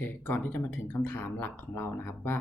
ค ก่อนที่จะมาถึงคำถามหลักของเรานะครับว่า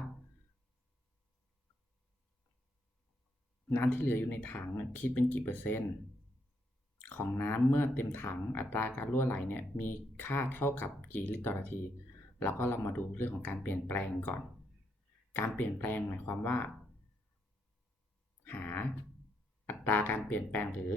น้ำที่เหลืออยู่ในถังคิดเป็นกี่เปอร์เซ็นต์ ของน้ำเมื่อเต็มถังอัตราการรั่วไหลเนี่ยมีค่าเท่ากับกี่ลิตรต่อนาที เราก็เรามาดูเรื่องของการเปลี่ยนแปลงก่อน การเปลี่ยนแปลงหมายความว่า หาอัตราการเปลี่ยนแปลงหรือ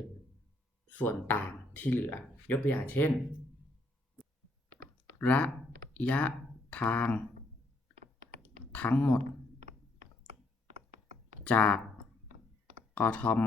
ส่วนต่างที่เหลือ ยกตัวอย่างเช่น ระยะ ทาง ทั้งหมด จากกทม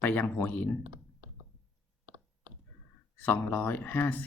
ไปยังหัวหิน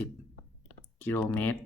250 กิโลเมตร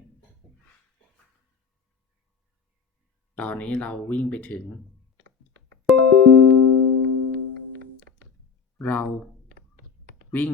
ตอนนี้เราวิ่งไปถึง เราวิ่ง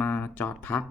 มาจอดพัก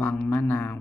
วังมะนาว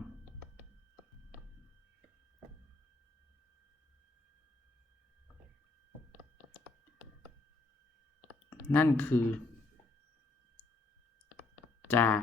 นั่นคือ จาก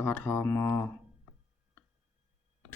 กทม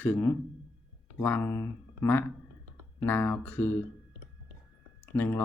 ถึง วังมะนาวคือ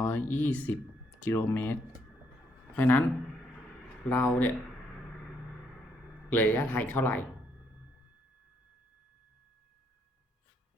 120 กิโลเมตร เพราะนั้นเราเนี่ยเหลือระยะทางเท่าไหร่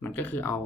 มันก็คือเอา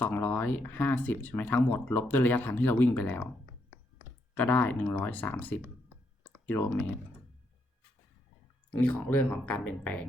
250 ใช่ไหมทั้งหมด ลบด้วยระยะทางที่เราวิ่งไปแล้ว ก็ได้ 130 กิโลเมตร นี่ของเรื่องของการเปลี่ยนแปลง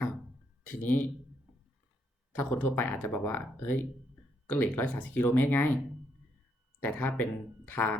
อ้าวทีนี้ถ้าคนทั่วไปอาจจะบอกว่าเอ้ย ก็เหลือร้อยสาสิบกิโลเมตรไง แต่ถ้าเป็นทาง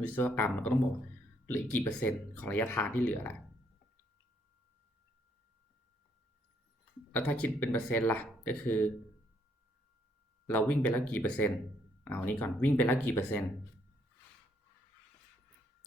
วิศวกรรมเราก็ต้องบอกเหลือกี่เปอร์เซ็นต์ของระยะทางที่เหลือละแล้วถ้าคิดเป็นเปอร์เซ็นต์ล่ะ ก็คือ เราวิ่งไปแล้วกี่เปอร์เซ็นต์ เอานี้ก่อนวิ่งไปแล้วกี่เปอร์เซ็นต์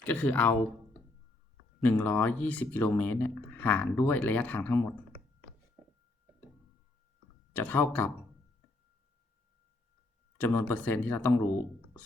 ก็คือเอา 120กิโลเมตรเนี่ยหารด้วยระยะทางทั้งหมด จะเท่ากับจำนวนเปอร์เซ็นต์ที่เราต้องรู้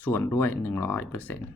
ส่วนด้วย 100เปอร์เซ็นต์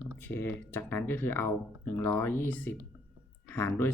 โอเค จากนั้นก็คือเอา 120 หารด้วย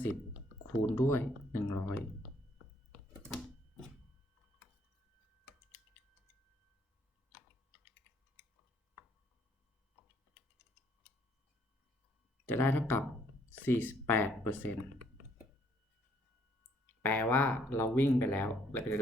250 คูณด้วย 100 จะได้เท่ากับ 48เปอร์เซ็นต์แปลว่าเราวิ่งไปแล้ว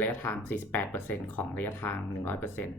ระยะทาง 48เปอร์เซ็นต์ของระยะทาง 100เปอร์เซ็นต์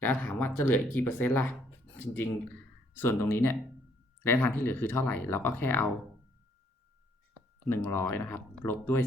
แล้วถามว่าจะเหลืออีกกี่เปอร์เซ็นต์ล่ะ จริงๆ ส่วนตรงนี้เนี่ยระยะทางที่เหลือคือเท่าไหร่ เราก็แค่เอา 100 นะครับ ลบด้วย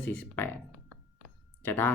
48 จะได้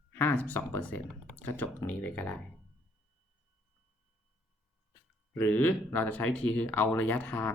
52เปอร์เซ็นต์ก็จบตรงนี้เลยก็ได้ หรือเราจะใช้วิธีคือเอาระยะทาง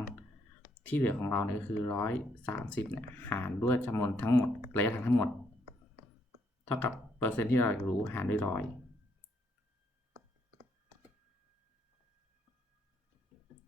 ที่เหลือของเราเนี่ยคือร้อยสามสิบเนี่ยหารด้วยจำนวนทั้งหมด ระยะทางทั้งหมด เท่ากับเปอร์เซ็นต์ที่เรารู้หารด้วยร้อย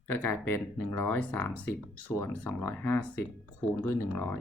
ก็กลายเป็นหนึ่งร้อยสามสิบส่วนสองร้อยห้าสิบคูณด้วยหนึ่งร้อย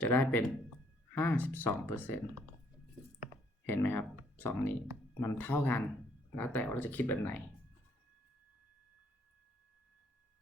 จะได้เป็น ห้าสิบสองเปอร์เซ็นต์เห็นไหมครับสองนี้มันเท่ากัน แล้วแต่ว่าเราจะคิดแบบไหน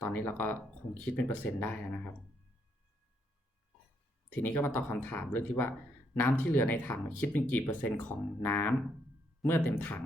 ตอนนี้เราก็คงคิดเป็นเปอร์เซ็นต์ได้นะครับ ทีนี้ก็มาตอบคำถามเรื่องที่ว่าน้ำที่เหลือในถังคิดเป็นกี่เปอร์เซ็นต์ของน้ำเมื่อเต็มถัง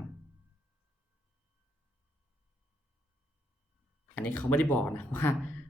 อันนี้เขาไม่ได้บอกนะว่า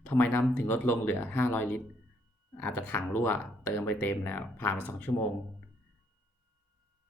ทำไมน้ำถึงลดลงเหลือ 500 ลิตร อาจจะถังรั่วเติมไปเต็มแล้ว ผ่านมาสองชั่วโมง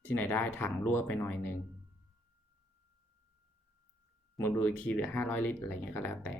ที่ไหนได้ถังรั่วไปหน่อยหนึ่งมาดูอีกทีเหลือห้าร้อยลิตรอะไรเงี้ยก็แล้วแต่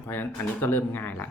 เพราะฉะนั้นอันนี้ก็เริ่มง่ายละ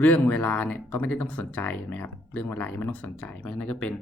เรื่องเวลาเนี่ยก็ไม่ได้ต้องสนใจเห็นไหมครับ เรื่องเวลายังไม่ต้องสนใจ เพราะฉะนั้นก็เป็น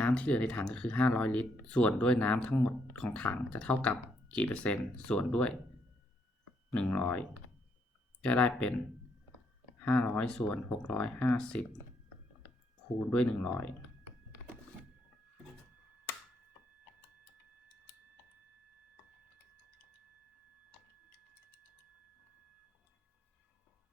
น้ำที่เหลือในถังก็คือ 500 ลิตร ส่วนด้วยน้ำทั้งหมดของถังจะเท่ากับกี่เปอร์เซ็นต์ ส่วนด้วยหนึ่งร้อยจะได้เป็นห้าร้อยส่วนหกร้อยห้าสิบคูณด้วยหนึ่งร้อย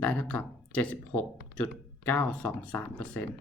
ได้เท่ากับเจ็ดสิบหกจุดเก้าสองสามเปอร์เซ็นต์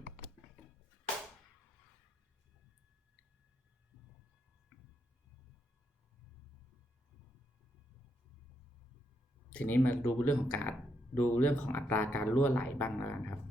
ทีนี้มาดูเรื่องของการดูเรื่องของอัตราการรั่วไหลบ้างแล้วกันครับ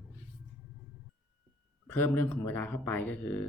เพิ่มเรื่องของเวลาเข้าไปก็คือ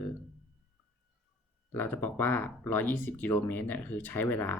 เราจะบอกว่า 120 กิโลเมตรเนี่ยคือใช้เวลา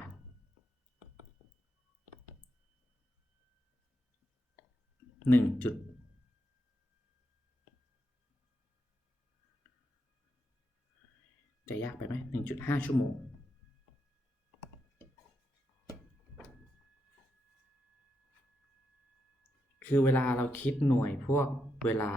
หนึ่งจุดจะยากไปไหมหนึ่งจุดห้าชั่วโมง คือเวลาเราคิดหน่วยพวกเวลา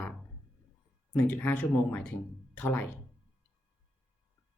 1.5 ชั่วโมงหมายถึงเท่าไหร่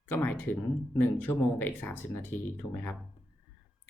ก็หมายถึง 1 ชั่วโมงกับอีก 30 นาที ถูกไหมครับ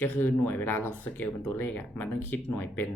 ก็คือหน่วยเวลาเราสเกลเป็นตัวเลขอะ่ะ มันต้องคิดหน่วยเป็น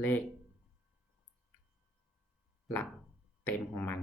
เลข หลักเต็มของมัน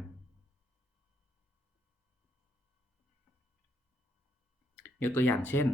ยกตัวอย่างเช่น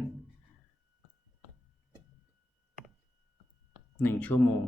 1 ชั่วโมง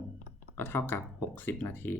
ก็เท่ากับ 60 นาที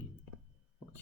โอเค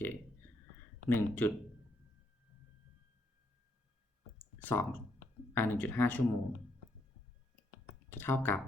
หนึ่งจุดสองอ่าหนึ่งจุดห้าชั่วโมง จะเท่ากับ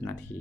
90 นาที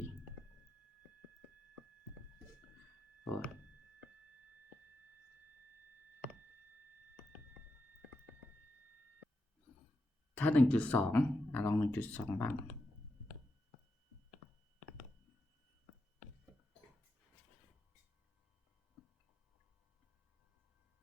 โอ้ถ้า 1.2อะลอง 1.2 บ้าง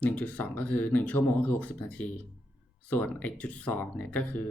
หนึ่งจุดสองก็คือหนึ่งชั่วโมงก็คือหกสิบนาที ส่วนไอจุดสองเนี่ยก็คือ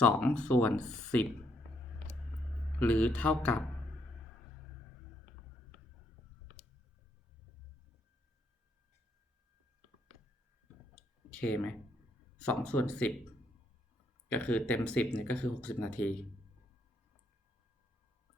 สองส่วนสิบหรือเท่ากับ โอเคไหมสองส่วนสิบก็คือเต็มสิบเนี่ยก็คือหกสิบนาที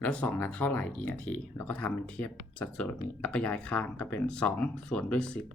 แล้วสองละเท่าไหร่กี่นาทีแล้วก็ทำเป็นเทียบสัดส่วนแบบนี้ แล้วก็ย้ายข้างก็เป็นสองส่วนด้วยสิบ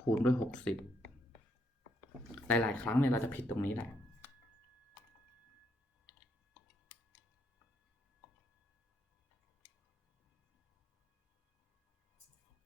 คูณด้วยหกสิบหลาย ๆ ครั้งเนี่ยเราจะผิดตรงนี้แหละ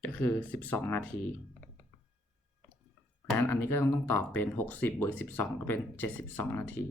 ก็คือสิบสองนาทีเพราะฉะนั้นอันนี้ก็ต้องตอบเป็นหกสิบบวกสิบสองก็เป็นเจ็ดสิบสองนาที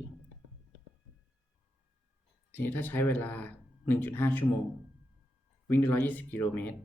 ทีนี้ถ้าใช้เวลา 1.5 ชั่วโมง วิ่งได้ 120 กิโลเมตร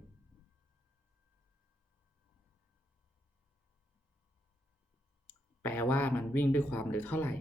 แปลว่ามันวิ่งด้วยความเร็วเท่าไหร่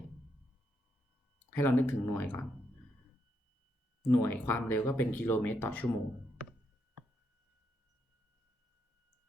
ให้เรานึกถึงหน่วยก่อน หน่วยความเร็วก็เป็นกิโลเมตรต่อชั่วโมง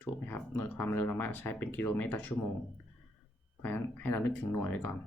ถูกไหมครับ หน่วยความเร็วเรามาใช้เป็นกิโลเมตรต่อชั่วโมง เพราะฉะนั้นให้เรานึกถึงหน่วยไว้ก่อน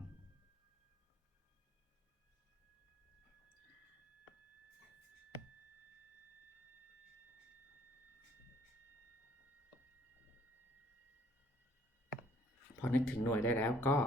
อนึกถึงหน่วยได้แล้วก็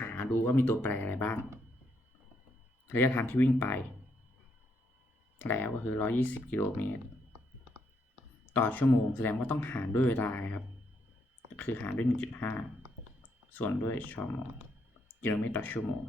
หาดูว่ามีตัวแปรอะไรบ้าง ระยะทางที่วิ่งไป แล้วก็คือ 120 กิโลเมตร ต่อชั่วโมงแสดงว่าต้องหารด้วยเวลาครับ คือหารด้วย 1.5 ส่วนด้วยชั่วโมงกิโลเมตรต่อชั่วโมง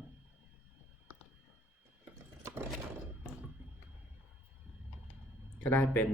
ก็ได้เป็น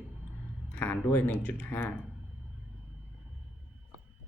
120 หารด้วย 1.5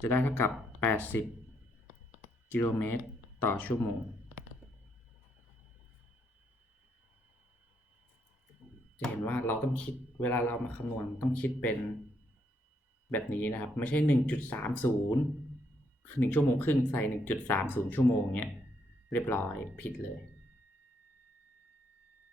จะได้เท่ากับ 80 กิโลเมตรต่อชั่วโมง จะเห็นว่าเราต้องคิดเวลาเรามาคำนวณต้องคิดเป็นแบบนี้นะครับ ไม่ใช่ 1.30 1 ชั่วโมงครึ่งใส่ 1.30 ชั่วโมงเนี้ยเรียบร้อยผิดเลย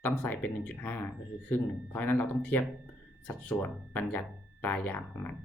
ต้องใส่เป็น 1.5 ก็คือครึ่งหนึ่งเพราะฉะนั้นเราต้องเทียบสัดส่วนบัญญัติปลายยางของมัน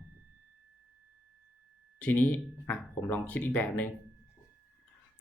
ทีนี้อะผมลองคิดอีกแบบหนึ่ง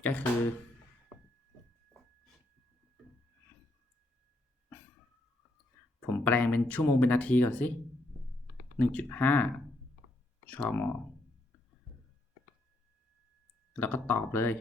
ก็คือ ผมแปลงเป็นชั่วโมงเป็นนาทีก่อนสิหนึ่งจุดห้าชมแล้วก็ตอบเลย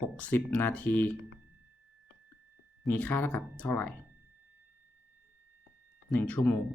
หกสิบนาที มีค่าเท่ากับเท่าไหร่หนึ่งชั่วโมง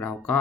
เราก็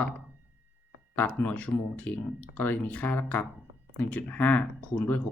ตัดหน่วยชั่วโมงทิ้ง ก็เลยมีค่าเท่ากับ 1.5 คูณด้วย 60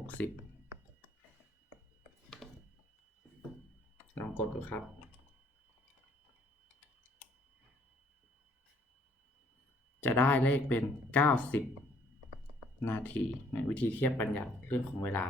ลองกดดูครับ จะได้เลขเป็น 90 นาทีเนี่ยวิธีเทียบบัญญัติเรื่องของเวลา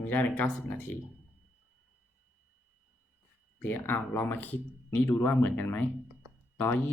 มีได้เป็น 90 นาที เดี๋ยวเอาเรามาคิดนี้ดูว่าเหมือนกันไหม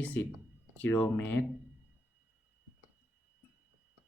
120 กิโลเมตร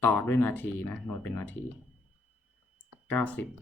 ต่อด้วยนาทีนะหน่วยเป็นนาที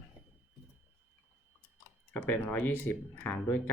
90 ก็เป็น 120 หารด้วย 90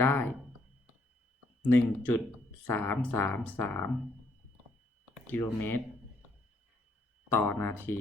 ได้ 1.333 กิโลเมตร ต่อนาที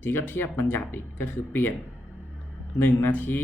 ทีก็เทียบบัญญัติอีกก็คือเปลี่ยน 1 นาที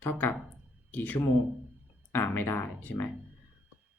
เท่ากับ กี่ชั่วโมง อ่าไม่ได้ใช่ไหม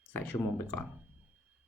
ใส่ชั่วโมงไปก่อน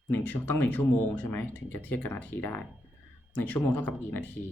หนึ่งชั่วต้องหนึ่งชั่วโมงใช่ไหมถึงจะเทียบกับนาทีได้หนึ่งชั่วโมงเท่ากับกี่นาที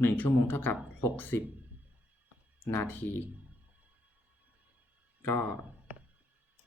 หนึ่งชั่วโมงเท่ากับหกสิบนาที ก็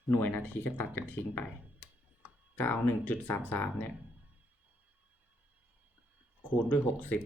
หน่วยนาทีก็ตัดกันทิ้งไป ก็เอาหนึ่งจุดสามสามเนี่ย คูณด้วยหกสิบ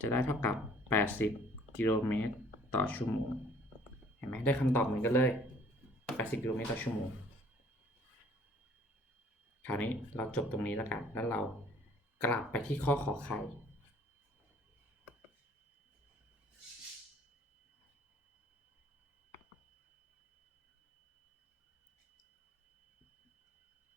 จะได้เท่ากับแปดสิบกิโลเมตรต่อชั่วโมง เห็นไหมได้คำตอบเหมือนกันเลยแปดสิบกิโลเมตรต่อชั่วโมง คราวนี้เราจบตรงนี้แล้วกัน แล้วเรากลับไปที่ข้อขอไข่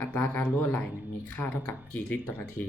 อัตราการรั่วไหลเนี่ยมีค่าเท่ากับกี่ลิตรต่อนาที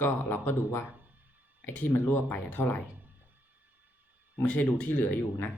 ก็เราก็ดูว่าไอ้ที่มันรั่วไปอะเท่าไหร่ ไม่ใช่ดูที่เหลืออยู่นะ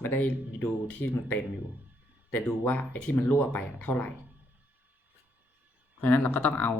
ไม่ได้ดูที่มันเต็มอยู่ แต่ดูว่าไอ้ที่มันรั่วไปอะเท่าไหร่ เพราะฉะนั้นเราก็ต้องเอา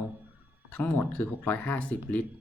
ทั้งหมดคือ 650 ลิตร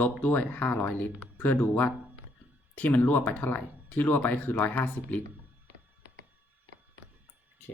ลบด้วย 500 ลิตร เพื่อดูว่าที่มันรั่วไปเท่าไหร่ ที่รั่วไปคือ 150 ลิตร โอเค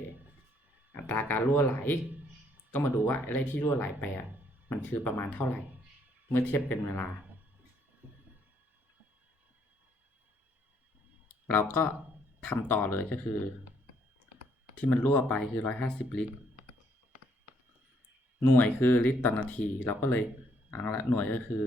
อัตราการรั่วไหล ก็มาดูว่าอะไรที่รั่วไหลไปอะมันคือประมาณเท่าไหร่ เมื่อเทียบเป็นเวลา เราก็ทำต่อเลยก็คือ ที่มันรั่วไปคือ 150 ลิตร หน่วยคือลิตรต่อนาที เราก็เลยเอาละหน่วยก็คือ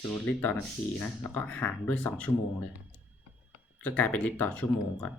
สมมติลิตรต่อนาทีนะ แล้วก็หารด้วย 2 ชั่วโมงเลย ก็กลายเป็นลิตรต่อชั่วโมงก่อน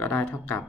ก็ ได้เท่ากับ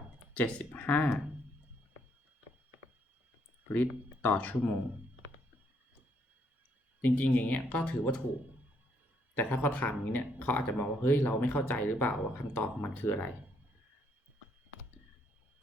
75 ลิตรต่อชั่วโมง จริง ๆ อย่างเงี้ยก็ถือว่าถูก แต่ถ้าเขาถามงนี้เนี่ยเขาอาจจะมองว่า เฮ้ย เราไม่เข้าใจหรือเปล่าว่าคำตอบของมันคืออะไร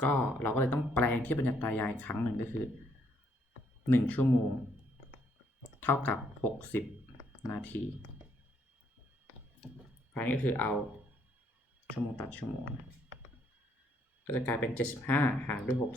ก็เราก็เลยต้องแปลงที่บรรยัตายายอีกครั้งหนึ่งก็คือ 1 ชั่วโมง เท่ากับ 60 นาทีเพราะนี้ก็คือเอาชั่วโมงตัดชั่วโมง ก็จะกลายเป็น 75 หารด้วย 60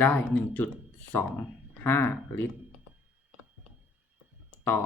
ได้ 1.25 ลิตร ต่อ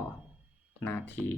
นาที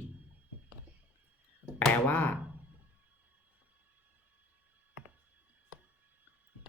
แปลว่า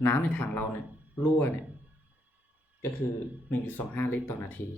น้ำในถังเราเนี่ยรั่วเนี่ย ก็คือ 1.25 ลิตรต่อนาที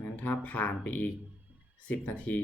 งั้นถ้าผ่านไปอีก 10 นาที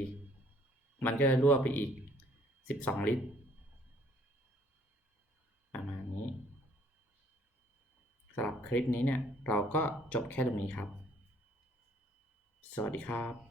มันก็จะรั่วไปอีกิบสองลิตร ประมาณนี้สำหรับคลิปนี้เนี่ย เราก็จบแค่ตรงนี้ครับ สวัสดีครับ